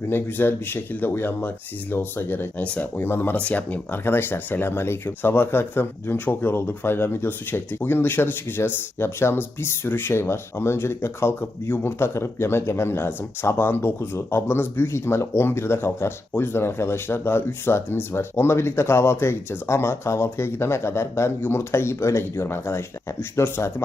Güne güzel bir şekilde uyanmak sizle olsa gerek. Neyse uyuma numarası yapmayayım. Arkadaşlar selamünaleyküm. Sabah kalktım. Dün çok yorulduk. Fayven videosu çektik. Bugün dışarı çıkacağız. Yapacağımız bir sürü şey var. Ama öncelikle kalkıp bir yumurta kırıp yemek yemem lazım. Sabahın 9'u. Ablanız büyük ihtimalle 11'de kalkar. O yüzden arkadaşlar daha 3 saatimiz var. Onunla birlikte kahvaltıya gideceğiz. Ama kahvaltıya gidene kadar ben yumurta yiyip öyle gidiyorum arkadaşlar. Yani 3-4 saatim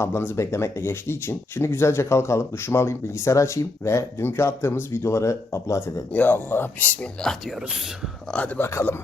ablanızı beklemekle geçtiği için. Şimdi güzelce kalkalım. Duşumu alayım. Bilgisayarı açayım. Ve dünkü attığımız videoları upload edelim. Ya Allah bismillah diyoruz. Hadi bakalım.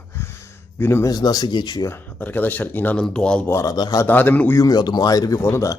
Günümüz nasıl geçiyor? Arkadaşlar inanın doğal bu arada. Ha daha demin uyumuyordum o ayrı bir konu da.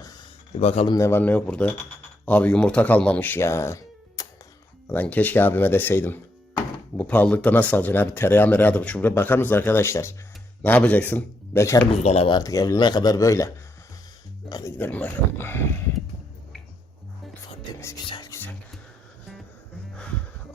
Bir bakalım ne var ne yok burada. Abi yumurta kalmamış ya. Lan keşke abime deseydim. Bu pahalılıkta nasıl alacaksın abi? Tereyağı mereyağı da şuraya bakar mısınız arkadaşlar? Ne yapacaksın? Bekar buzdolabı artık evlenene kadar böyle. Hadi gidelim bakalım. Mutfak temiz güzel güzel.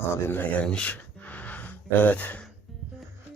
Abimle gelmiş. Evet.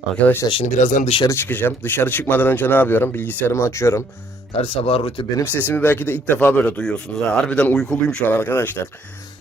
Arkadaşlar şimdi birazdan dışarı çıkacağım. Dışarı çıkmadan önce ne yapıyorum? Bilgisayarımı açıyorum. Her sabah rutin. Benim sesimi belki de ilk defa böyle duyuyorsunuz. Ha. Harbiden uykuluyum şu an arkadaşlar.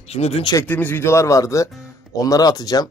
Şimdi dün çektiğimiz videolar vardı. Onları atacağım.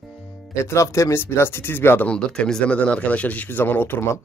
Etraf temiz. Biraz titiz bir adamımdır. Temizlemeden arkadaşlar hiçbir zaman oturmam.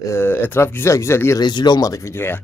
Ee, etraf güzel güzel. iyi rezil olmadık videoya.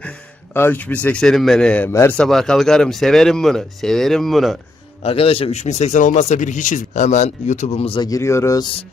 Aa 3080'im benim. Her sabah kalkarım. Severim bunu. Severim bunu. Arkadaşlar 3080 olmazsa bir hiçiz. Hemen YouTube'umuza giriyoruz.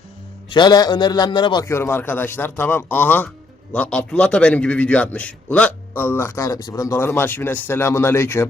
Şöyle önerilenlere bakıyorum arkadaşlar. Tamam. Aha. Lan Abdullah da benim gibi video atmış. Ulan Allah kahretmesin. Buradan donanım arşivine selamun aleyküm.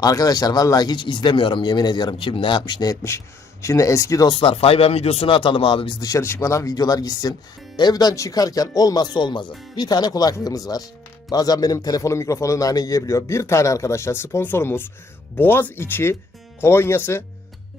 Arkadaşlar vallahi hiç izlemiyorum yemin ediyorum. Kim ne yapmış ne etmiş. Şimdi eski dostlar Fayben videosunu atalım abi. Biz dışarı çıkmadan videolar gitsin. Evden çıkarken olmazsa olmazı. Bir tane kulaklığımız var. Bazen benim telefonu mikrofonu nane yiyebiliyor. Bir tane arkadaşlar sponsorumuz Boğaz içi kolonyası.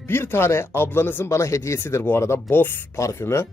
Bir tane ablanızın bana hediyesidir bu arada. Boss parfümü.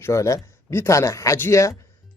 Şöyle. Bir tane Hacı'ya.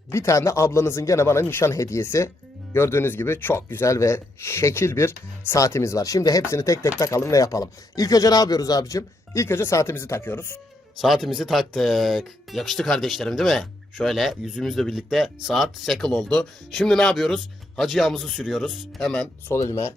Bir tane de ablanızın gene bana nişan hediyesi. Gördüğünüz gibi çok güzel ve şekil bir saatimiz var. Şimdi hepsini tek tek takalım ve yapalım. İlk önce ne yapıyoruz abicim? İlk önce saatimizi takıyoruz. Saatimizi taktık. Yakıştı kardeşlerim değil mi? Şöyle yüzümüzle birlikte saat sekıl oldu. Şimdi ne yapıyoruz? Hacı yağımızı sürüyoruz. Hemen sol elime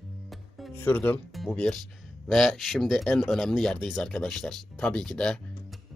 sürdüm. Bu bir. Ve şimdi en önemli yerdeyiz arkadaşlar. Tabii ki de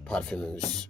parfümümüz.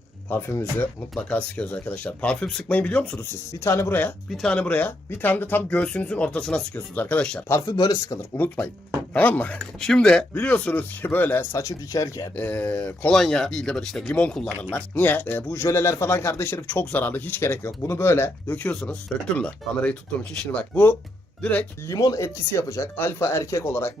Parfümümüzü mutlaka sıkıyoruz arkadaşlar. Parfüm sıkmayı biliyor musunuz siz? Bir tane buraya, bir tane buraya, bir tane de tam göğsünüzün ortasına sıkıyorsunuz arkadaşlar. Parfüm böyle sıkılır. Unutmayın. Tamam mı? Şimdi biliyorsunuz ki böyle saçı dikerken eee, kolonya değil de böyle işte limon kullanırlar. Niye? Eee, bu jöleler falan kardeşlerim çok zararlı. Hiç gerek yok. Bunu böyle döküyorsunuz. Döktüm mü? Kamerayı tuttuğum için şimdi bak. Bu Direkt limon etkisi yapacak. Alfa erkek olarak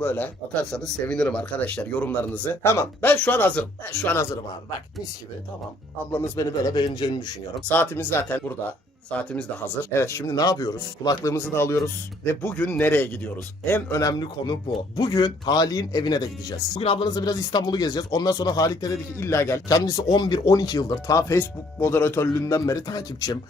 böyle atarsanız sevinirim arkadaşlar yorumlarınızı. Tamam ben şu an hazırım. Ben şu an hazırım abi. Bak mis gibi tamam. Ablanız beni böyle beğeneceğini düşünüyorum. Saatimiz zaten burada. Saatimiz de hazır. Evet şimdi ne yapıyoruz? Kulaklığımızı da alıyoruz. Ve bugün nereye gidiyoruz? En önemli konu bu. Bugün Halik'in evine de gideceğiz. Bugün ablanızla biraz İstanbul'u gezeceğiz. Ondan sonra Halik de dedi ki illa gel. Kendisi 11-12 yıldır ta Facebook moderatörlüğünden beri takipçim.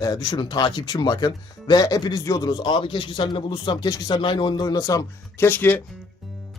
Ee, düşünün takipçim bakın. Ve hepiniz diyordunuz abi keşke seninle buluşsam. Keşke seninle aynı oyunda oynasam. Keşke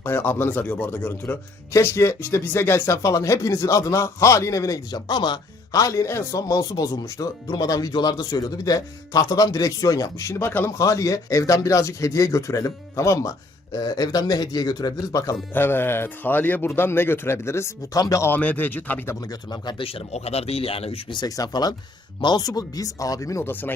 ee, ablanız arıyor bu arada görüntülü. Keşke işte bize gelsen falan hepinizin adına Halik'in evine gideceğim. Ama Halik'in en son mouse'u bozulmuştu. Durmadan videolarda söylüyordu. Bir de tahtadan direksiyon yapmış. Şimdi bakalım Halik'e evden birazcık hediye götürelim. Tamam mı? Ee, evden ne hediye götürebiliriz bakalım. Evet Hali'ye buradan ne götürebiliriz? Bu tam bir AMD'ci. Tabii ki de bunu götürmem kardeşlerim. O kadar değil yani 3080 falan. Mouse'u bul biz abimin odasına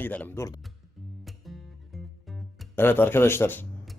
gidelim. Dur. Evet arkadaşlar.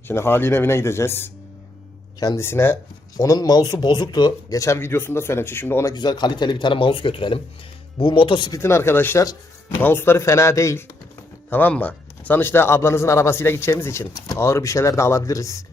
Şimdi Hali'nin evine gideceğiz kendisine. Onun mouse'u bozuktu. Geçen videosunda söylemiştim. Şimdi ona güzel kaliteli bir tane mouse götürelim. Bu Motospeed'in arkadaşlar mouse'ları fena değil. Tamam mı? Sonuçta ablanızın arabasıyla gideceğimiz için ağır bir şeyler de alabiliriz.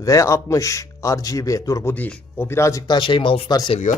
V60 RGB. Dur bu değil. O birazcık daha şey mouse'lar seviyor.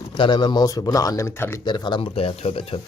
Bir tane hemen mouse var. Buna annemin terlikleri falan burada ya. Tövbe tövbe.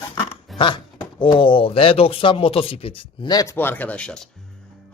Hah. O V90 Motospeed. Net bu arkadaşlar.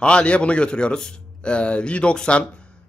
Haliye bunu götürüyoruz. Ee, V90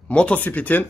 Motospeed'in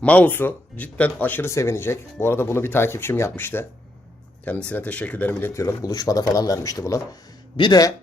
mouse'u cidden aşırı sevinecek. Bu arada bunu bir takipçim yapmıştı. Kendisine teşekkürlerimi iletiyorum. Buluşmada falan vermişti bunu. Bir de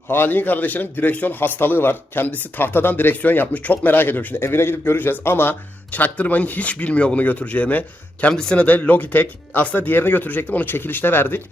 Halin kardeşinin direksiyon hastalığı var. Kendisi tahtadan direksiyon yapmış. Çok merak ediyorum şimdi. Evine gidip göreceğiz ama çaktırmayın hiç bilmiyor bunu götüreceğimi. Kendisine de Logitech aslında diğerini götürecektim. Onu çekilişte verdik.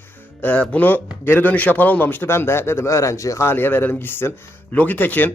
Ee, bunu geri dönüş yapan olmamıştı. Ben de dedim öğrenci Hali'ye verelim gitsin. Logitech'in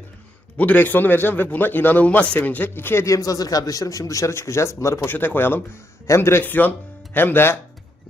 Bu direksiyonu vereceğim ve buna inanılmaz sevinecek. İki hediyemiz hazır kardeşlerim. Şimdi dışarı çıkacağız. Bunları poşete koyalım. Hem direksiyon hem de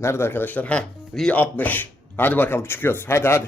nerede arkadaşlar? Ha, V60. Hadi bakalım çıkıyoruz. Hadi hadi.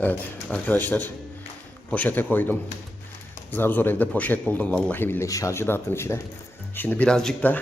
Evet arkadaşlar poşete koydum. Zar zor evde poşet buldum vallahi billahi şarjı da attım içine. Şimdi birazcık da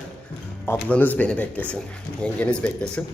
ablanız beni beklesin. Yengeniz beklesin.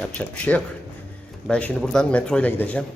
Yapacak bir şey yok. Ben şimdi buradan metro ile gideceğim.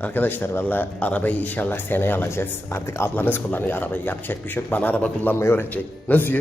Arkadaşlar vallahi arabayı inşallah seneye alacağız. Artık ablanız kullanıyor arabayı. Yapacak bir şey yok. Bana araba kullanmayı öğretecek. Nasıl?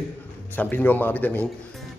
Sen bilmiyor mu abi demeyin.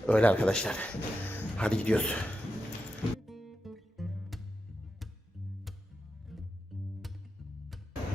Öyle arkadaşlar. Hadi gidiyoruz.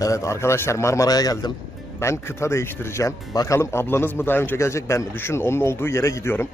Evet arkadaşlar Marmara'ya geldim. Ben kıta değiştireceğim. Bakalım ablanız mı daha önce gelecek ben mi? Düşünün onun olduğu yere gidiyorum.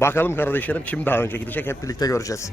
Bakalım kardeşlerim kim daha önce gidecek hep birlikte göreceğiz.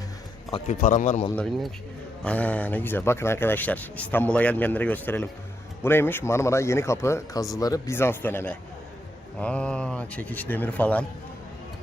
Akbil param var mı onu da bilmiyorum ki. Aa, ne güzel bakın arkadaşlar İstanbul'a gelmeyenlere gösterelim. Bu neymiş? Marmara Yeni Kapı kazıları Bizans dönemi. Aa, çekiç demir falan.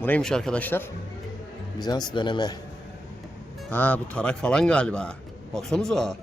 Bu neymiş arkadaşlar? Bizans dönemi. Ha bu tarak falan galiba. Baksanıza.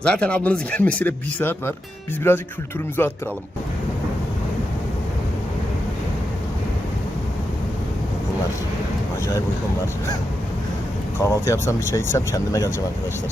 Zaten ablanız gelmesiyle bir saat var. Biz birazcık kültürümüzü arttıralım. Bunlar acayip uykum var. Kahvaltı yapsam bir çay içsem kendime geleceğim arkadaşlar.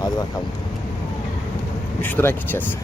Hadi bakalım. 3 lira gideceğiz.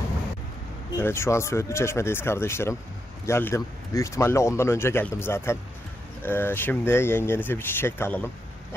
Evet şu an Söğütlü Çeşme'deyiz kardeşlerim. Geldim. Büyük ihtimalle ondan önce geldim zaten. Ee, şimdi yengenize bir çiçek de alalım.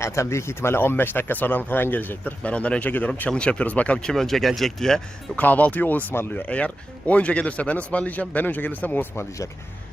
Zaten büyük ihtimalle 15 dakika sonra falan gelecektir. Ben ondan önce geliyorum. Challenge yapıyoruz. Bakalım kim önce gelecek diye. Kahvaltıyı o ısmarlıyor. Eğer o önce gelirse ben ısmarlayacağım. Ben önce gelirsem o ısmarlayacak.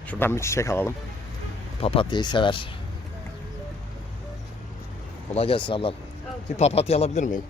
Şuradan bir çiçek alalım. Papatyayı sever. Kolay gelsin ablam. Bir papatya alabilir miyim?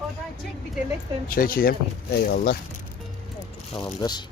Oradan çek bir demek ben Çekeyim. Eyvallah. Tamamdır.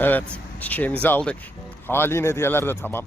Evet, çiçeğimizi aldık. Hali hediyeler de tamam.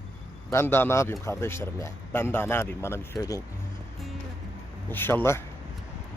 Ben daha ne yapayım kardeşlerim ya? Ben daha ne yapayım bana bir söyleyin. İnşallah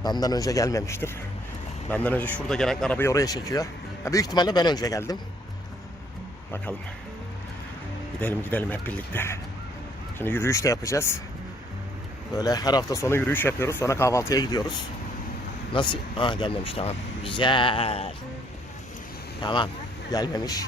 benden önce gelmemiştir. Benden önce şurada gelen arabayı oraya çekiyor. Ya büyük ihtimalle ben önce geldim. Bakalım. Gidelim gidelim hep birlikte. Şimdi yürüyüş de yapacağız. Böyle her hafta sonu yürüyüş yapıyoruz. Sonra kahvaltıya gidiyoruz. Nasıl? Aa gelmemiş tamam. Güzel. Tamam. Gelmemiş.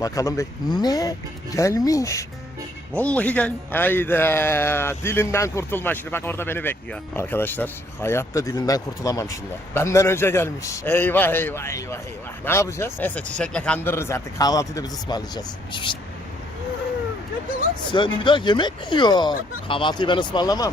Bakalım be. Ne? Gelmiş. Vallahi gel. Hayda. Dilinden kurtulma şimdi. Bak orada beni bekliyor. Arkadaşlar hayatta dilinden kurtulamam şimdi. Benden önce gelmiş. Eyvah eyvah eyvah eyvah. Ne yapacağız? Neyse çiçekle kandırırız artık. Kahvaltıyı da biz ısmarlayacağız. Şişt, şişt. Sen bir daha yemek mi yiyorsun? Kahvaltıyı ben ısmarlamam.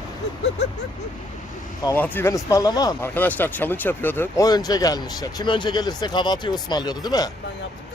Kahvaltıyı ben ısmarlamam. Arkadaşlar challenge yapıyorduk. O önce gelmiş ya. Kim önce gelirse kahvaltıyı ısmarlıyordu değil mi? Ben yaptım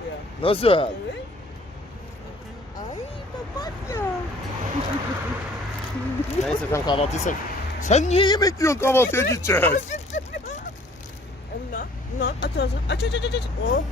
kahvaltıya. Nasıl? Evet. Ay papatya. Neyse sen kahvaltıyı sen. Niye yemek yiyorsun kahvaltıya gideceğiz? Onunla. Bunlar aç ağzını. Aç aç aç aç. aç. Oh.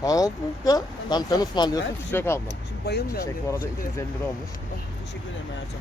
Kahvaltıda. Tamam sen ısmarlıyorsun çiçek aldım. Şimdi bayılmayalım. Çiçek bu arada Teşekkür ederim. 250 lira olmuş. Oh, teşekkür ederim hayatım.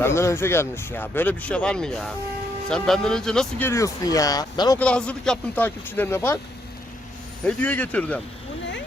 Benden önce gelmiş ya. Böyle bir şey var mı ya? Sen benden önce nasıl geliyorsun ya? Ben o kadar hazırlık yaptım takipçilerine bak. Hediye getirdim. Bu ne?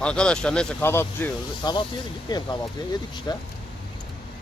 Arkadaşlar neyse kahvaltıcı yiyoruz. Kahvaltı yedik gitmeyelim kahvaltıya. Yedik işte.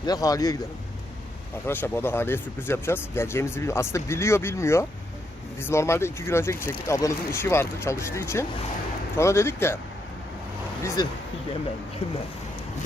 Ne Hali'ye gidelim. Arkadaşlar bu arada Hali'ye sürpriz yapacağız. Geleceğimizi biliyor. Aslında biliyor bilmiyor. Biz normalde iki gün önce gidecektik. Ablanızın işi vardı çalıştığı için. Sonra dedik de biz de yeme yeme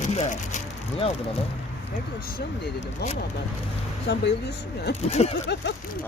yeme. Niye aldın onu? Belki açacağım diye dedim. Valla ben. Sen bayılıyorsun ya.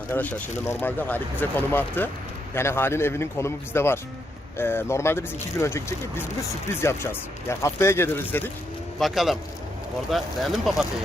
Arkadaşlar şimdi normalde Halik bize konumu attı. Yani Halin evinin konumu bizde var. Ee, normalde biz iki gün önce gidecektik. Biz bugün sürpriz yapacağız. Yani haftaya geliriz dedik. Bakalım. Orada beğendin mi papatyayı?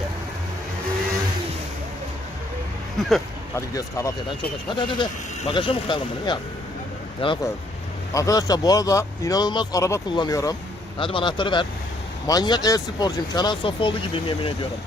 hadi gidiyoruz kahvaltıya. Ben çok açım. Hadi hadi hadi. Bagaja mı koyalım bunu? Ya. Yana koyalım. Arkadaşlar bu arada inanılmaz araba kullanıyorum. Hadi anahtarı ver. Manyak e-sporcuyum. Kenan Sofoğlu gibiyim yemin ediyorum.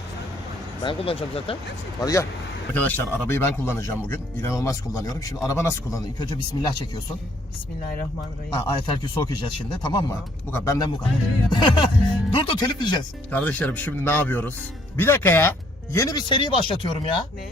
Ben kullanacağım zaten. Hadi gel. Arkadaşlar arabayı ben kullanacağım bugün. İnanılmaz kullanıyorum. Şimdi araba nasıl kullanılıyor? İlk önce bismillah çekiyorsun. Bismillahirrahmanirrahim. Ha, ayetel kürsü okuyacağız şimdi tamam mı? Bu kadar benden bu kadar. dur dur telif diyeceğiz. Kardeşlerim şimdi ne yapıyoruz? Bir dakika ya. Yeni bir seri başlatıyorum ya. Ne?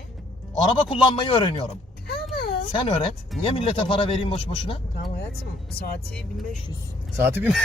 Araba kullanmayı öğreniyorum. Tamam. Sen öğret. Niye millete para vereyim boş boşuna? Tamam hayatım. Saati 1500. Saati bin...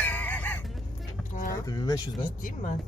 Ha. Saati 1500 be. Ciddiyim ben.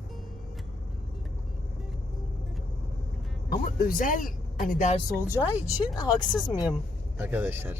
Ama özel hani ders olacağı için haksız mıyım? Arkadaşlar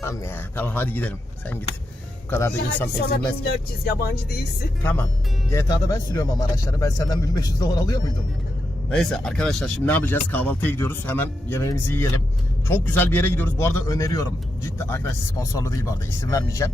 tamam ya tamam hadi gidelim sen git. Bu kadar da Ya insan hadi sana ezilmez ki. 1400 yabancı değilsin. Tamam. GTA'da ben sürüyorum ama araçları. Ben senden 1500 dolar alıyor muydum? Neyse arkadaşlar şimdi ne yapacağız? Kahvaltıya gidiyoruz. Hemen yemeğimizi yiyelim. Çok güzel bir yere gidiyoruz. Bu arada öneriyorum. Cidden arkadaşlar sponsorlu değil bu arada. İsim vermeyeceğim.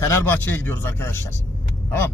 Fenerbahçe'ye gidiyoruz arkadaşlar. Tamam.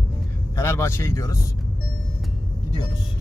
Fenerbahçe'ye gidiyoruz. Gidiyoruz.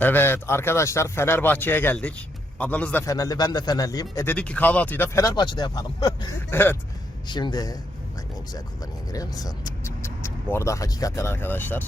Evet arkadaşlar Fenerbahçe'ye geldik. Ablanız da Fenerli, ben de Fenerliyim. E dedik ki kahvaltıyı da Fenerbahçe'de yapalım. evet. Şimdi bak ne güzel kullanıyor görüyor musun? Bu arada hakikaten arkadaşlar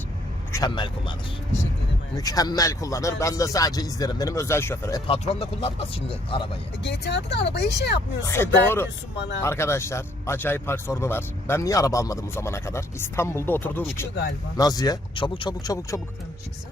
mükemmel kullanır. Teşekkür ederim. hayatım. Mükemmel kullanır. Ben de sadece izlerim. Benim özel şoförü. E patron da kullanmaz şimdi arabayı. GTA'da da arabayı şey yapmıyorsun. E, doğru. vermiyorsun bana. Arkadaşlar acayip park sorunu var. Ben niye araba almadım o zamana kadar? İstanbul'da oturduğum için. Çıkıyor galiba. Naziye çabuk çabuk çabuk çabuk. Tamam çıksın.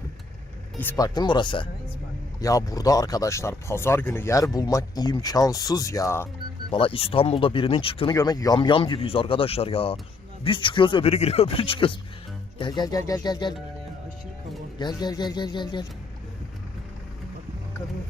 İspark değil mi burası? Ha, İsmail. Ya burada arkadaşlar pazar günü yer bulmak imkansız ya. Valla İstanbul'da birinin çıktığını görmek yamyam gibiyiz arkadaşlar ya. Biz çıkıyoruz öbürü giriyor öbürü çıkıyoruz. Gel gel gel gel gel gel. Gel gel gel gel gel gel.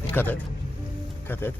Dikkat et. Dikkat et.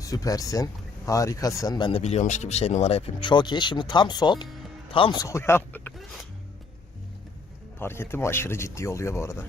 Süpersin. Harikasın. Ben de biliyormuş gibi şey numara yapayım. Çok iyi. Şimdi tam sol. Tam sol yap. Fark ettim? Aşırı ciddi oluyor bu arada.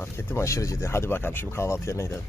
Fark ettim? Aşırı ciddi. Hadi bakalım şimdi kahvaltı yerine gidelim.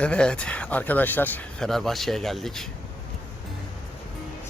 Evet arkadaşlar Fenerbahçe'ye geldik.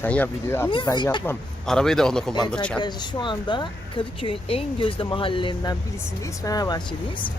Sen yap videoyu artık ben yapmam. Arabayı da onu Evet kullandıracağım. arkadaşlar şu anda Kadıköy'ün en gözde mahallelerinden birisindeyiz. Fenerbahçe'deyiz.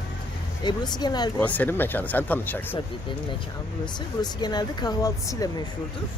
E, burası genelde... Burası senin mekanı. Sen tanıtacaksın. Tabii benim mekanım burası. Burası genelde kahvaltısıyla meşhurdur.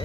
Ee,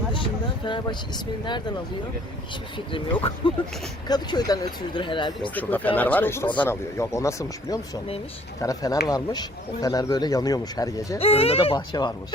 bunun dışında Fenerbahçe ismini nereden alıyor? Hiçbir fikrim yok. Kadıköy'den ötürüdür herhalde. Biz Yok de şurada Fenerbahçe fener var ya işte olduğumuz oradan alıyor. Yok o nasılmış biliyor musun? için- Neymiş? Bir tane fener varmış. O fener böyle yanıyormuş her gece. Önünde de bahçe varmış.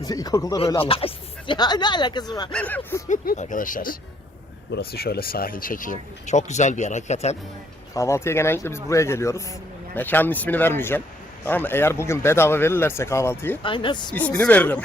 Bize ilkokulda böyle anlatmış. ya ne alakası var? Arkadaşlar burası şöyle sahil çekeyim. Çok güzel bir yer hakikaten. Kahvaltıya genellikle biz buraya geliyoruz. Mekanın ismini vermeyeceğim. Tamam mı? Eğer bugün bedava verirlerse kahvaltıyı Aynen ismini veririm.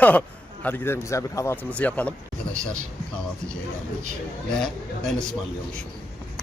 tamam. Hadi gidelim güzel bir kahvaltımızı yapalım. Arkadaşlar kahvaltıcıya geldik. Ve ben ısmarlıyormuşum.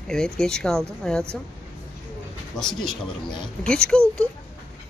evet geç kaldım hayatım. Nasıl geç kalırım ya? Geç kaldı.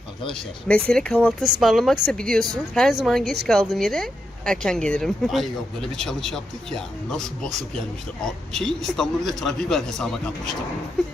Arkadaşlar Mesele kahvaltı ısmarlamaksa biliyorsun. Her zaman geç kaldığım yere erken gelirim. Ay yok böyle bir challenge yaptık ya. Nasıl basıp gelmiştir. A- Şeyi İstanbul'u bir de trafiği ben hesaba katmıştım.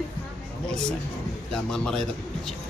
Neyse. Ben Marmara'ya da bitmeyeceğim.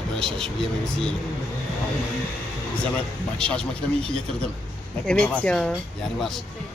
Arkadaşlar şimdi yemeğimizi yiyelim. Biz hemen bak şarj makinemi iyi ki getirdim. Bak burada Evet var. ya. Yer var.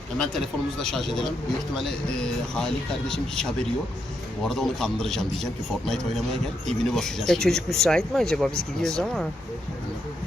Hemen telefonumuzu da şarj edelim. Büyük ihtimalle e, Hali kardeşim hiç haberi yok. Bu arada onu kandıracağım diyeceğim ki Fortnite oynamaya gel. Evini basacağız Ya şimdi. çocuk müsait mi acaba? Biz gidiyoruz ama.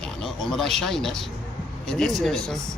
Yani olmadı aşağı iner. Hediyesini diyorsun? veririz.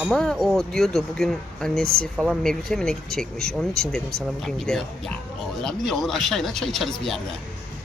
Ama o diyordu bugün annesi falan Mevlüt'e mi ne gidecekmiş. Onun için dedim sana bugün gidelim. Ya o önemli değil. Onun aşağı iner çay içeriz bir yerde.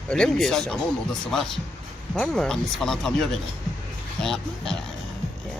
Öyle mi Müsait diyorsun? Ama onun odası var. Var mı? Annesi falan tanıyor beni. Ya yapma. ya.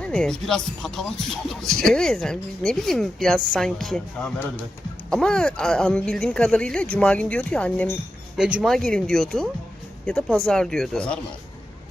Yani. Biz biraz patavatsız olduğumuz için. Evet yani ne bileyim biraz sanki. Tamam ver hadi be. Ama a- an- bildiğim kadarıyla cuma günü diyordu ya annem ya cuma gelin diyordu ya da pazar diyordu. Pazar mı?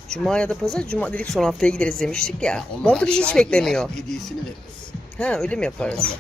Cuma ya da pazar cuma dedik son haftaya gideriz demiştik ya. Onlar Bu hafta bizi hiç aşağı beklemiyor. Hediyesini veririz. Ha öyle mi Tamam. yaparız?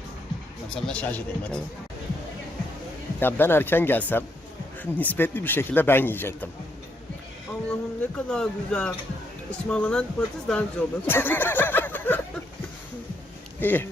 Tamam sen de şarj edelim hadi. Ya ben erken gelsem nispetli bir şekilde ben yiyecektim. Allah'ım ne kadar güzel. Ismarlanan patates daha güzel olur. İyi.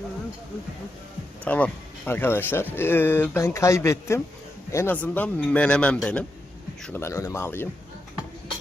Tamam arkadaşlar. Ee, ben kaybettim. En azından menemen benim. Şunu ben önüme alayım.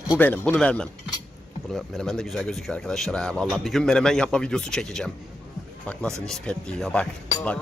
Bu benim. Bunu vermem. Bunu menemen de güzel gözüküyor arkadaşlar ha. Vallahi bir gün menemen yapma videosu çekeceğim. Bak nasıl nispetli ya bak. Bak.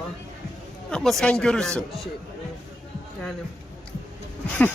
Ama sen görürsün. Şey, yani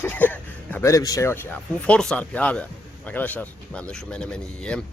Ya böyle bir şey yok ya. Bu for sarp ya abi. Arkadaşlar ben de şu menemeni yiyeyim.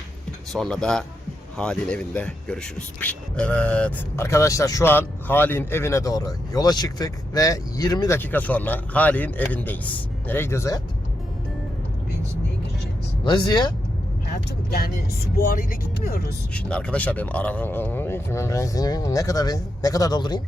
Sonra da Halin evinde görüşürüz. Evet arkadaşlar şu an Halin evine doğru yola çıktık ve 20 dakika sonra Halin evindeyiz. Nereye gidiyoruz hayat? benzinliğe gireceğiz. Naziye? Hayatım yani su buharıyla gitmiyoruz. Şimdi arkadaşlar benim arabam benzini ne kadar benzin ne kadar doldurayım?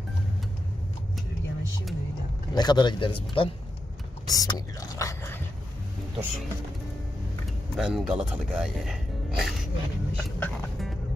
Dur yanaşayım bir dakika. Ne kadara gideriz buradan? Bismillahirrahmanirrahim. Dur. Ben Galatalı gaye.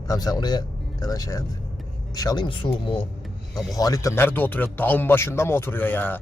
Tamam sen oraya neden şey at? Bir şey alayım mı? Su mu? Ya bu Halit de nerede oturuyor? Dağın başında mı oturuyor ya?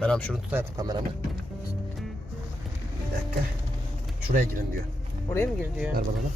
Ben hem şunu tutayım kameramı. Bir dakika. Şuraya girin diyor. Oraya mı gir diyor? Ver bana da.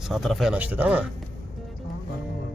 Sağ tarafa yanaş dedi ama. Tamam var mı?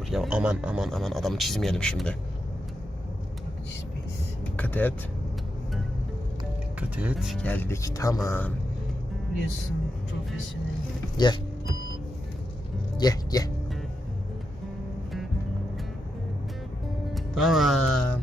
Dur ya aman aman aman adamı çizmeyelim şimdi. Dikkat et. Dikkat et. Geldik tamam. Biliyorsun profesyonel. Gel. Gel gel. Tamam.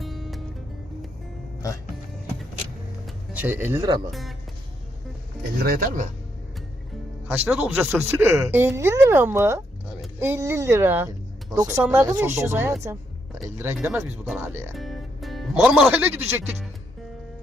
Heh. Şey 50 lira mı? 50 lira yeter mi? Kaç lira dolacağız söylesene. 50 lira mı? Tamam 50. 50 lira. Nasıl? 90'larda Ben en mı yaşıyoruz hayatım? 50 liraya gidemez biz buradan Hali'ye. Marmaray'la gidecektik.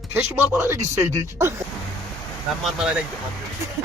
Keşke Marmaray'la gitseydik. ben Marmaray'la gidiyorum.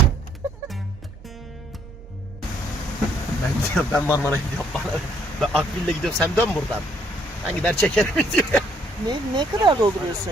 ben gidiyorum, ben Marmaray'a gidiyorum. Bana- Ben Akbil'le gidiyorum, sen dön buradan. Ben gider çekerim diye. Ne, ne kadar dolduruyorsun?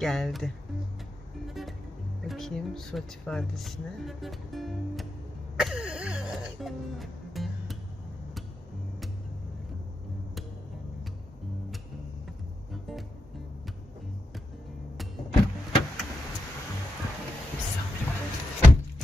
Geldi. Bakayım surat ifadesine.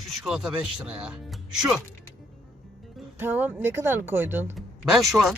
Şu çikolata 5 lira ya. Şu. Tamam ne kadar koydun? Ben şu an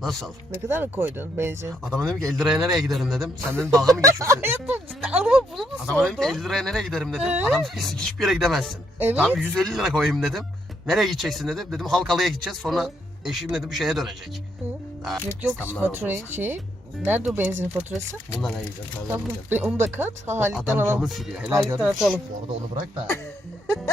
nasıl? Ne kadar koydun benzin? Adama dedim ki 50 liraya nereye giderim dedim. Sen dedim dalga mı geçiyorsun? Araba bunu mu Adama dedim ki sordun? 50 liraya nereye giderim dedim. Evet. Adam dedi ki hiçbir yere gidemezsin. Evet. Tamam 150 lira koyayım dedim. Nereye gideceksin dedim. Dedim Halkalı'ya gideceğiz. Sonra eşim dedim bir şeye dönecek. Hı. Ha, Yok yok İstanbul'dan faturayı şeyi. Nerede o benzin faturası? Bundan ne yiyeceğim? Tamam, Tamam yiyeceğim. onu da kat. Ha, Halit'ten Adam alalım. camı siliyor. Helal Halit'ten gördüm. atalım. Şşş, Bu arada onu bırak da.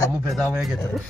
camı bedavaya getirdim.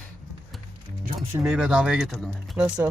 Cam silmeyi bedavaya getirdim. Nasıl?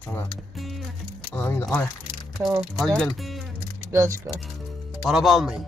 Sana. Tamam yine. Hadi, Tamam. hadi gidelim. Birazcık ver. Araba almayın.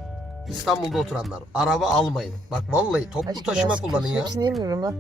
İstanbul'da oturanlar. Araba almayın. Bak vallahi toplu Aşkım taşıma kullanın ya. Hepsini yemiyorum lan.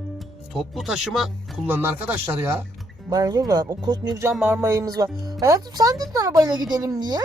Toplu taşıma kullanın arkadaşlar ya. Bence var. O Koz Nurcan Marmaray'ımız var. Hayatım sen dedin arabayla gidelim diye.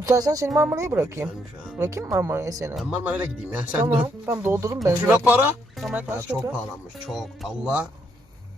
İstersen seni Marmaray'a bırakayım. Bırakayım mı Marmaray'a seni? Ben Marmaray'la gideyim ya. Sen tamam. dön. Tamam doldurdum ben. kilo para. Tamam Ya çok çok pahalanmış çok. Allah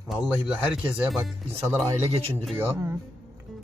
vallahi bir de herkese bak insanlar aile geçindiriyor.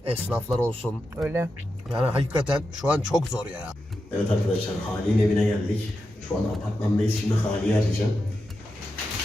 Esnaflar olsun. Öyle. Yani hakikaten şu an çok zor ya. Evet arkadaşlar Hali'nin evine geldik. Şu an apartmandayız. Şimdi Hali'yi arayacağım.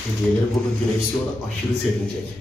Hediyeleri burada direksiyona aşırı serinecek.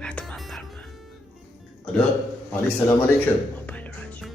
Hayatım anlar mı? Alo. Ali selamünaleyküm.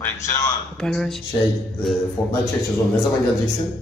Aleykümselam abi. Hoparlör aç. Şey, e, Fortnite çekeceğiz oğlum. Ne zaman geleceksin?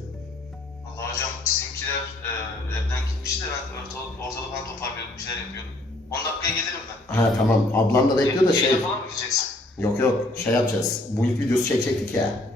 Ha tamam. Ablam da bekliyor da şey... Yayına falan mı gideceksin? Yok yok şey yapacağız. Bu ilk videosu çekecektik ya.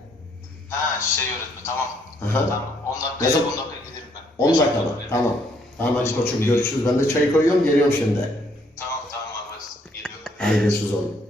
Ha şey öğretmen tamam. Aha. Tamam 10 Ne dakikaya zaman? 10 dakikaya gelirim ben. 10 Beş dakika mı? dakika. Tamam. Tamam hadi koçum görüşürüz. Ben de çay koyuyorum geliyorum şimdi. Tamam tamam abi geliyorum. Hadi görüşürüz oğlum.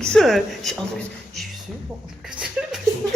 Güzel. Şş, al bir şş, suyu mu alıp götürelim?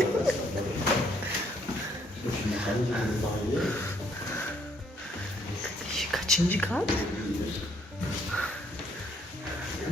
Şş, Kaçıncı kat?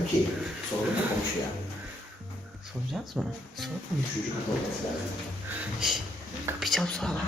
Ki sorun mu komşuya? Soracağız mı? Soralım mı? Çocuk olması lazım. Şş, sonra.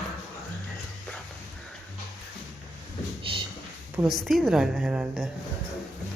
Şş, burası değildir herhalde.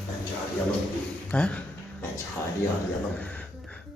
Bence arayalım. Ha? Hali'yi arayalım.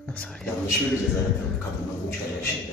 Nasıl arayalım? Yanlış mı diyeceğiz hayatım? Kadınların çayı şimdi.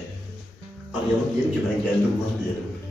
Arayalım diyelim ki ben geldim lan diyelim.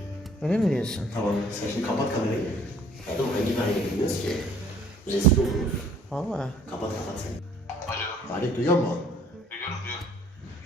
Öyle mi diyorsun? Tamam sen şimdi kapat kamerayı. Adam hangi daire bilmiyoruz ki? Rezil oluruz. Valla. Kapat kapat sen. Alo. Halit duyuyor mu? Duyuyorum duyuyorum.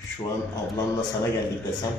Şu an ablamla sana geldik desem.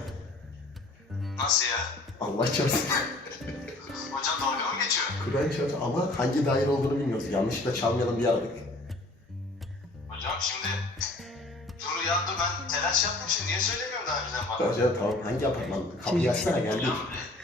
Nasıl ya? Allah çarpsın. Hocam dalga mı geçiyor? Kur'an çarpsın ama hangi daire olduğunu bilmiyoruz. Yanlışlıkla çalmayalım diye aradık. Hocam şimdi Duru yandı ben telaş yapmışım. Niye söylemiyorum daha önceden bana? Hocam tamam hangi apartman? Kapıyı açsana geldik.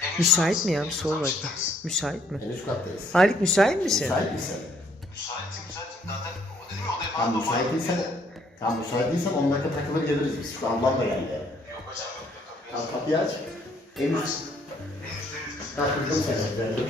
En üst Müsait mi ya? en Bir üst sor katta bakayım. mısınız? Müsait mi? En üst kattayız. Halit müsait misin? Müsait misin? Müsaitim müsaitim. Zaten o dedim ya odaya Tamam falan müsait değilsen, tamam müsait değilsen 10 dakika takılır geliriz biz. Şu ablam da geldi. Yok hocam yok yok. yok. Tamam kapıyı aç. Temiz. Takıldım seni. Geldim.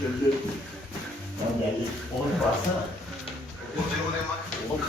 Geldim. Tamam geldik. Oğlum baksana. Bak.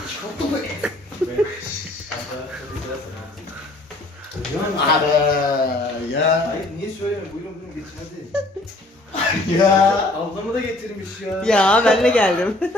Abi ya. Hayır niye söylüyorsun? Buyurun buyurun geçin hadi. Ya. Ablamı da getirmiş ya. Ya ben de geldim.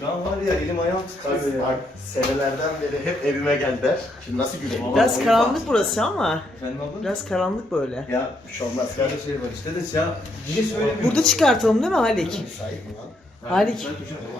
Şu an var ya elim ayağım titriyor ya. Bak senelerden beri hep evime geldiler. Şimdi nasıl güleyim? Biraz karanlık burası ama. Efendim abla? Biraz karanlık böyle. Ya Bir şey olmaz. Gel. şey var işte de ya niye söylemiyorsun? Burada çıkartalım değil mi Halik? Müsait mi lan? Halik.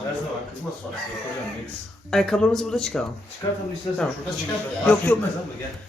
Her zaman sonra. Hocam. Ayakkabılarımızı burada çıkaralım. Çıkartalım istersen. Tamam. şurada Çıkart ya. Yok, yok.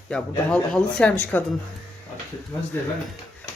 Ya burada Gel, hal- gel. halı sermiş kadın. Fark etmez de ben.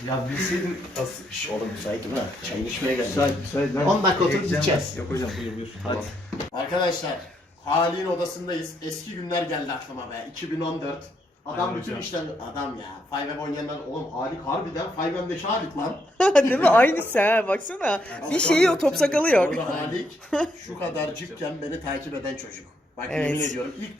Ya bilseydim. Nasıl? Şş, oğlum müsaitim ha. Çayını içmeye geldim. Müsait müsait. Ben 10 dakika oturup gideceğiz. Yok hocam buyur buyur. Tamam. Hadi. Arkadaşlar Hali'nin odasındayız. Eski günler geldi aklıma be. 2014. Adam bütün işlem... Adam ya. 5M oynayanlar... Oğlum Halik harbiden 5M'deki Halik lan. değil mi? Aynısı ha baksana. Bir şeyi yok top sakalı yok. Orada Halik şu kadarcıkken beni takip eden çocuk. Bak Evet. yemin ediyorum. İlk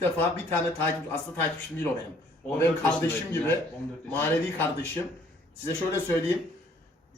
defa bir tane takip... Aslında takipçim değil o benim. O 14 benim kardeşim yaşındaydım gibi. ya, 14 yaşındaydım. Manevi kardeşim. Size şöyle söyleyeyim.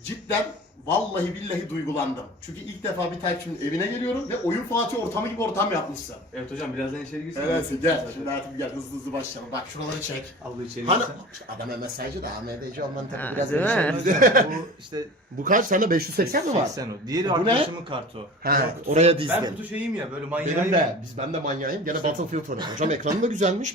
Cidden vallahi billahi duygulandım. Çünkü ilk defa bir takipçimin evine geliyorum ve oyun Fatih ortamı gibi ortam yapmışsın. Evet hocam birazdan içeri girsin. Evet gel. Şimdi hayatım gel hızlı hızlı başlayalım. Bak şuraları çek. Abla içeri Hani girsin. adam MSI'cı da AMD'ci olman tabii Ha, biraz değil mi? endişeli. Bu işte Bu kaç sende 580 mi var? 80 o. Diğeri Bu ne? arkadaşımın kartı o. He, oraya Ben dizdim. kutu şeyim ya böyle manyağım. Benim de. Biz ben de manyağıyım. Gene Battlefield oynuyorum. Hocam ekranı da güzelmiş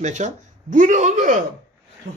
mekan. Bu ne oğlum?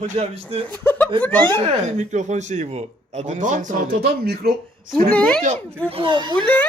Hocam işte hep bahsettiğim mikrofon şeyi bu. Adını Adam sen söyle. tahtadan mikro... Bu ne? Bu bu bu ne?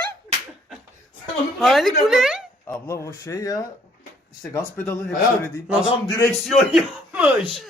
Halik bu ne? Abla o şey ya. İşte gaz pedalı hep Hayat, söylediğim. adam direksiyon yapmış.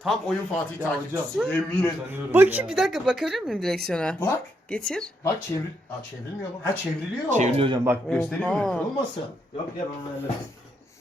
Tam oyun Fatih Ya takipçisi. Yemin ederim. Bakayım ya. bir dakika bakabilir miyim direksiyona? Bak. Getir. Bak çevir... Aa çevrilmiyor mu? Ha çevriliyor. Çevrili hocam bak göstereyim mi? Olmasın. Yok ya ben onu.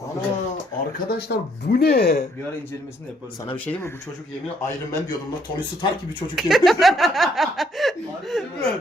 Ana arkadaşlar bu ne? Bir ara incelemesini de yaparız. Sana bir şey diyeyim mi? Bu çocuk yemin Iron Man diyordum lan. Tony Stark gibi çocuk yemin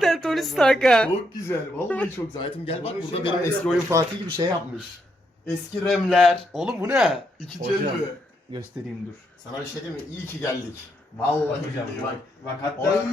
Sen Tony Stark'a. Çok güzel. Vallahi çok güzel. Hayatım gel bak Bunun burada şey benim eski oyun Fatih gibi şey yapmış. Eski remler. Oğlum bu ne? İkinci Hocam. el mi? Göstereyim dur. Sana bir şey diyeyim mi? İyi ki geldik. Vallahi Hocam billahi bak. bak. Bak hatta Ay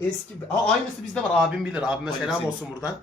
eski. Aa, aynısı bizde var. Abim bilir. Abime selam olsun buradan.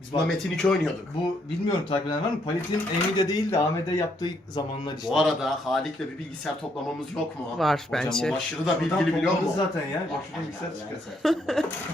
Biz buna. Metin 2 oynuyorduk. bu bilmiyorum takip eden var mı? Palit'in Nvidia değil de AMD yaptığı zamanlar işte. Bu arada Halik'le bir bilgisayar toplamamız yok mu? Var Hocam bence. o Aşırı da Şuradan bilgili biliyor toplarız musun? zaten ya. Şuradan bilgisayar çıkar.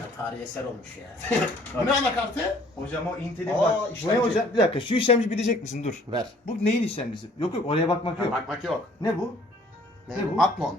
Ya, Tarihi eser olmuş ya. bu ne anakartı? Hocam o Intel'in Aa, bak. Bu ne hocam? Bir dakika şu işlemci bilecek misin? Dur. Ver. Bu neyin işlemcisi? Yok yok oraya bakmak Ha, yok. bakmak yok. Ne bu? Ne, Ne bu? bu? Atmon.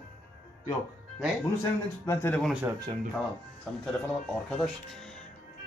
Yok. Ne? Bunu sen de tut ben telefona şey yapacağım dur. Tamam. Sen bir telefona bak. Arkadaş.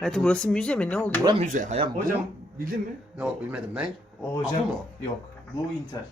Hayatım burası müze mi? Ne oluyor? Bura müze. Hayam bu Hocam bildin mi? Ne o bilmedim ne? O hocam mu? yok. Bu Intel.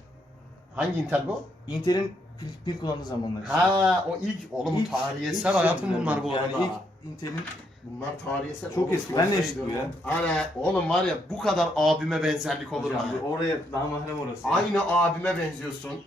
Hangi Intel bu? Intel'in pil, pil kullandığı zamanlar işte. Ha o ilk oğlum İlk- tarihi ilk eser hayatım şey bunlar bu yani arada. ilk Intel'in Bunlar tarihi eser. Çok Oğlum, eski. Ben de çok eski bu ya. Ana oğlum var ya bu kadar abime benzerlik olur hocam mu? bir oraya daha mahrem orası. Aynı abime benziyorsun.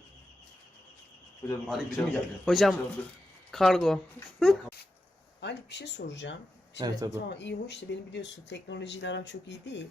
Hocam Ali bir daha- geldi? Hocam Hocam, dur. kargo. Ali bir şey soracağım. Şimdi, Evet, tabii. Tamam iyi hoş da benim biliyorsun teknolojiyle aram çok iyi değil.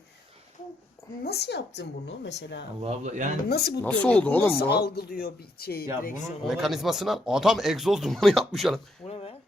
Bu- Nasıl yaptın bunu mesela? Allah abla yani Nasıl bu Nasıl oldu oğlum Nasıl bu? algılıyor bir şey Ya bunun direksiyonu? olay- Mekanizmasına adam egzoz dumanı yapmış adam. Bu ne be?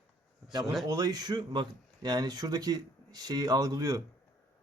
ya bunun Söyle. olayı şu bak yani şuradaki şeyi algılıyor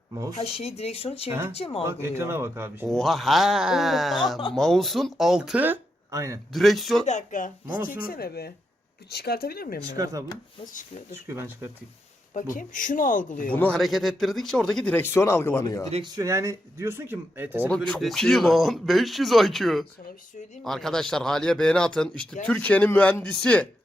mouse. Ha şeyi direksiyonu Ha? çevirdikçe mi Bak algılıyor? ekrana bak abi şimdi. Oha ha. Mouse'un altı Aynen. direksiyon. Bir dakika. Bizi Mouse'unu- çeksene be. Bu çıkartabilir miyim bunu? Çıkart abla. Nasıl çıkıyor? Dur. Çıkıyor ben çıkartayım. Bakayım. Şunu algılıyor. Bunu hareket ettirdikçe oradaki direksiyon algılanıyor. Direksiyon yani diyorsun ki ETS'nin Oğlum böyle bir çok desteği iyi var. lan. 500 IQ. Sana bir söyleyeyim mi? Arkadaşlar Haliye beğeni atın. İşte Gerçekten. Türkiye'nin mühendisi.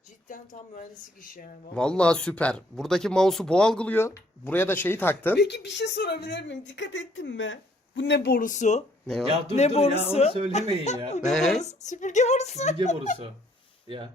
Cidden tam mühendislik işi yani. Vallahi. Vallahi süper. Buradaki mouse'u bu algılıyor. Buraya da şeyi taktım. Peki bir şey sorabilir miyim? Dikkat ettin mi? Bu ne borusu? Ne o? Ya dur Ne dur borusu? ya onu söylemeyin ya. Bu ne Ne? borusu? Süpürge borusu. Süpürge borusu. Ya.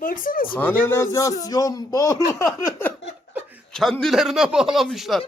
Baksana süpürge borusu. Kanalizasyon boruları. Kendilerine bağlamışlar.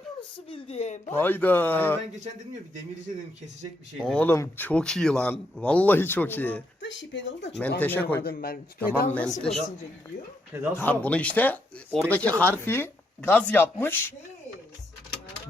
bildiğin. Bak. Hani Hayda. ben geçen dedim ya bir demirci dedim kesecek bir şey dedim. Oğlum çok iyi lan. Vallahi çok iyi. Da şi pedalı da çok Menteşe koy. anlayamadım ben. Tamam, Pedal nasıl menteşe. basınca gidiyor? Pedal Tamam bunu işte oradaki harfi gaz yapmış. Yes.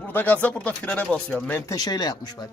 Burada gaza burada frene basıyor. Menteşeyle yapmış bak.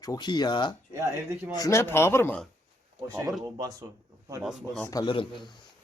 Çok iyi ya. Ya evdeki malzemeler. Şu ne power mı? O şey Power- o baso. Basma hoparlörün.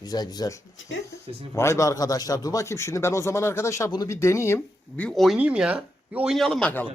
Güzel güzel. Sesini Vay be arkadaşlar dur bakayım şimdi ben o zaman arkadaşlar bunu bir deneyeyim. Bir oynayayım ya. Bir oynayalım bakalım.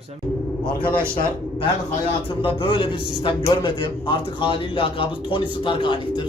Arkadaşlar ben hayatımda böyle bir sistem görmedim. Artık haliyle lakabı Tony Stark haliktir.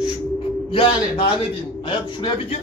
Şu- yani daha ne diyeyim. Hayat şuraya bir gir.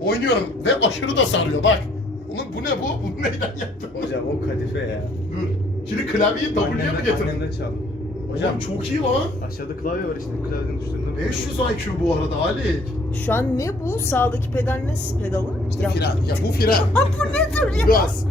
Oynuyorum ve aşırı da sarıyor bak. Bunu, bu ne bu? Bunu neyden yaptın? Hocam o kadife ya. Dur. Şimdi klavyeyi W'ye mi getirdin? Annemden çaldım. Hocam çok iyi lan. Aşağıda klavye var işte. Klavyenin üstünde. 500 IQ bu arada Ali. Şu an ne bu? Sağdaki pedal ne pedalı? İşte Ya- fren. Ya bu fren. bu nedir ya? Gaz.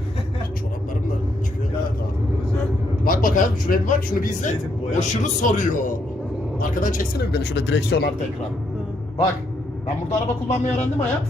Çoraplarım da çıkıyor. Ya. Bak bakalım şuraya bir bak şunu bir izle. Aşırı sarıyor. Arkadan çeksene bir beni şöyle direksiyon arka ekran. Bak ben burada araba kullanmayı öğrendim hayat.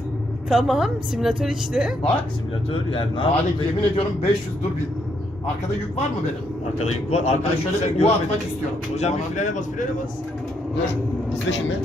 Tamam, simülatör işte. Bak. Simülatör yani ne Ali yapayım? yemin ediyorum 500 dur bir. Arkada yük var mı benim? Arkada yük var. Arkada Ben yük şöyle bir U atmak istiyorum. Hocam bir frene bas, frene bas. Dur. İzle şimdi.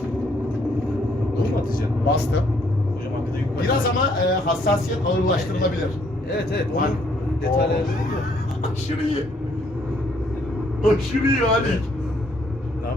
Dur mu atacaksın? Bastım. Hocam arkada yük var. Biraz ama e, hassasiyet ağırlaştırılabilir. Evet evet. Onun detayları. Aşırı iyi. Aşırı iyi hocam?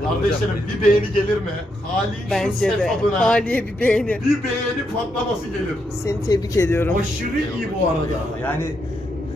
Kardeşlerim bir beğeni gelir mi? Halin şu Bence de. setup'ına Haliye bir beğeni. bir beğeni patlaması gelir. Seni tebrik ediyorum. Aşırı iyi bu arada. Yani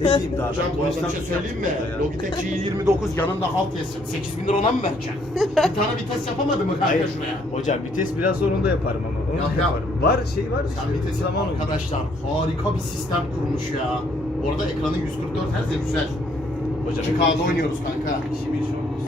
ne diyeyim daha? Hocam ben bu arada bir doğuştan şey söyleyeyim mi? Logitech G29 yanında halt yesin. 8000 lira ona mı vereceksin? bir tane vites yapamadı mı kanka Hayır. şuraya? Hocam vites biraz zorunda yaparım ama. Onu Yap, yap. yaparım. Var şey var işte. Sen vites yapma arkadaşlar. Harika bir sistem kurmuş ya. Bu arada ekranı 144 Hz de güzel. Hocam 2K'da oynuyoruz kanka. şey.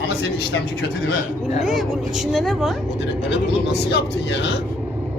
Ama senin işlemci kötü değil mi? Bu ne? Bunun içinde ne var? O direkt evet bunu nasıl yaptın ya?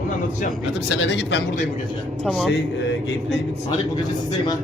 Onu anlatacağım. Hadi sen eve git ben buradayım bu gece. Tamam. Şey e, gameplay bitsin. Hadi bu gece sizdeyim ha.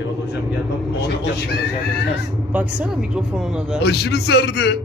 Eyvallah hocam gel çekeceğim. aşırı- Hocam etmez. Baksana mikrofonuna da. Aşırı sardı.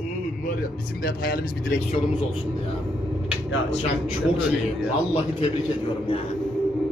Oğlum var ya bizim de hep hayalimiz bir direksiyonumuz olsun ya. Ya Hocam çok iyi. ya. Vallahi tebrik ediyorum ya.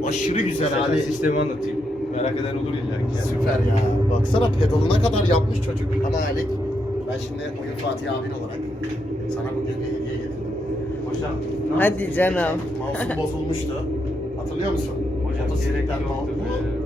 Aşırı güzel Zaten abi. sistemi anlatayım. Merak eden olur illa ki. yani. Süper ya. Baksana pedalına kadar yapmış çocuk. Ama Alek. Ben şimdi Oyun Fatih abin olarak sana bugün bir hediye getirdim. Hocam. ne Hadi canım. Mouse'um bozulmuştu. Hatırlıyor musun? Hocam Motosikletten gerek mouse. yoktu Bu be.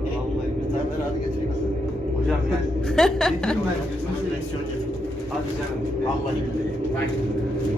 Ver abi getireyim hadi. Hocam ben. Ne diyeyim ben? Direksiyon getirdim. Hadi canım. Vallahi billahi. Bak.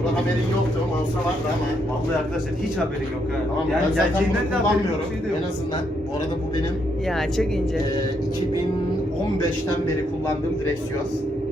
Buna haberin yoktu. Mouse'a vardı ama. Vallahi arkadaşlar hiç haberin yok ha. Tamam ben yani zaten geleceğinden bunu de haberin yok. kullanmıyorum. Şey de En azından. Bu arada bu benim Ya çok ince. Ee, 2015'ten beri kullandığım direksiyon.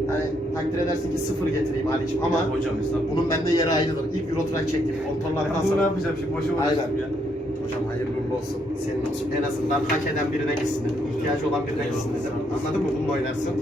Hani takdir edersin ki sıfır getireyim Ali'ciğim ama Hocam estağfurullah. bunun bende yeri ayrıdır. İlk Eurotrack çektim. Kontrollerden Ben bunu ne sonra. yapacağım şimdi boşa Aynen. uğraştım ya. Hocam hayırlı uğurlu olsun. Senin olsun. En azından hak eden birine gitsin dedim. İhtiyacı olan birine gitsin dedim. Anladın mı? Bununla oynarsın.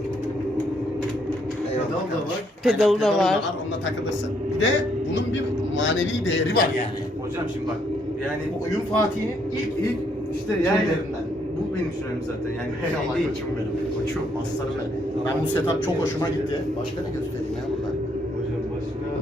Eyvallah. Pedal da var. Pedalı da var. Onunla takılırsın. Bir de bunun bir manevi değeri var yani. Hocam şimdi bak. Yani Bu oyun Fatih'in ilk ilk işte yani şeylerinden. bu benim şuram zaten yani şey Eyvallah değil. koçum benim. Koçum, aslanım benim. Ben bu setup çok hoşuma gitti. Başka ne göstereyim ya.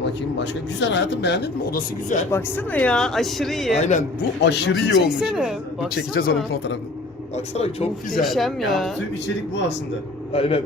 Bakayım başka. Güzel hayatım beğendin mi? Odası güzel. Baksana ya aşırı iyi. Aynen bu aşırı iyi olmuş. Çeksene. Bir Baksana. çekeceğiz onun fotoğrafını. Baksana çok güzel. Muhteşem ya. Ya tüm içerik bu aslında. Aynen.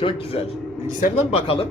Çok güzel. Bilgisayarına bir bakalım.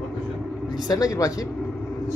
Bak hocam. Bilgisayarına gir bakayım.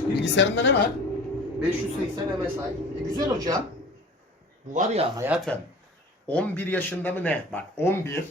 Bilgisayarında ne var? 580 MSI. E, güzel hocam. Bu var ya hayatım. 11 yaşında mı ne? Bak 11.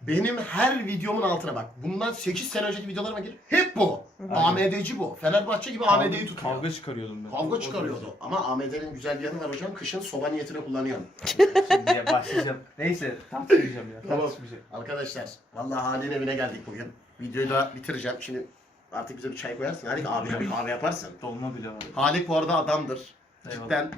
Benim her videomun altına bak. Bundan 8 sene önceki videolarıma gir. Hep bu. AMD'ci bu. Fenerbahçe gibi AMD'yi tutuyor. Kavga çıkarıyordum ben. Kavga çıkarıyordu. Ama AMD'nin güzel bir yanı var hocam. Kışın soba niyetine kullanıyorum. Şimdi başlayacağım. Neyse tartışmayacağım ya. Tamam. Tartışmayacağım. Arkadaşlar vallahi Halil'in evine geldik bugün. Videoyu da bitireceğim. Şimdi artık bize bir çay koyarsın. Hadi abi abi yaparsın. Dolma bile var. Halik bu arada adamdır. Eyvallah. Cidden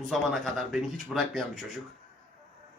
bu zamana kadar beni hiç bırakmayan bir çocuk.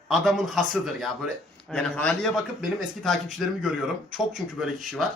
Adamın hasıdır ya böyle. Yani Aynen. Hali'ye bakıp benim eski takipçilerimi görüyorum. Çok çünkü böyle kişi var.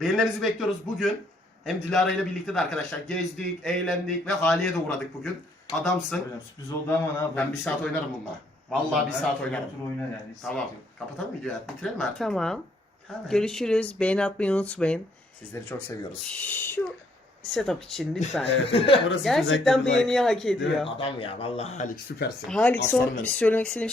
Beğenilerinizi bekliyoruz bugün. Hem Dilara ile birlikte de arkadaşlar gezdik, eğlendik ve Hali'ye de uğradık bugün. Adamsın. Hocam sürpriz oldu ama ne yapalım? Ben bir saat oynarım bununla. Vallahi bir saat oynarım. Tur oyna yani. hiç Tamam. sıkıntı yok. Kapatalım videoyu. Bitirelim artık. Tamam. Tamam. Görüşürüz. Beğeni atmayı unutmayın. Sizleri çok seviyoruz. Şu setup için lütfen. Burası Gerçekten beğeniyi hak ediyor. Adam ya vallahi Halik süpersin. Halik son bir söylemek istediğin bir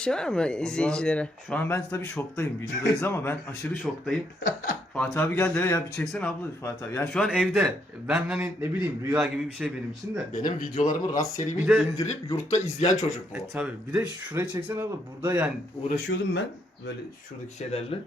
şey var mı izleyicilere? Şu an ben tabii şoktayım. Videodayız ama ben aşırı şoktayım. Fatih abi geldi ya bir çeksene abla Fatih abi. Yani şu an evde. Ben hani ne bileyim rüya gibi bir şey benim için de. Benim videolarımı rast serimi Bir de- indirip yurtta izleyen çocuk bu. E tabii. Bir de şurayı çeksene abla. Burada yani uğraşıyordum ben böyle şuradaki şeylerle.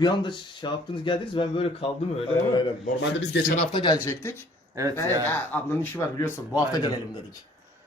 Bir anda şey yaptınız geldiniz ben böyle kaldım öyle ama. Aynen, aynen. Normalde biz geçen hafta gelecektik. Evet Ya, ya. ya, ablanın işi var biliyorsun. Bu hafta Aynen. gelelim dedik.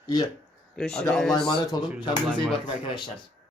İyi. Görüşürüz. Hadi Allah'a emanet olun. Görüşürüz, Kendinize Allah'a iyi emanet. bakın arkadaşlar.